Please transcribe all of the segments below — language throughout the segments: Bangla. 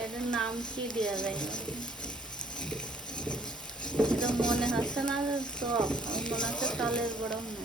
এটার নাম কি দেওয়া যায়? এটা মনে হচ্ছে না যে চপ মনে হচ্ছে চালের বড় না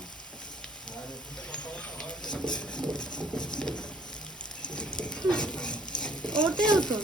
ওটাও তো।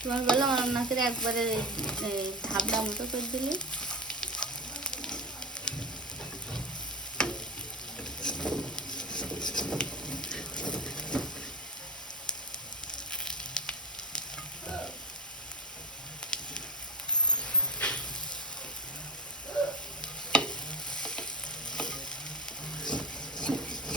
তোমার বললাম আমার নাকের একবারে ধাবলা মতো করে দিলে।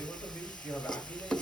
ભેગું તો બીજું રાખીને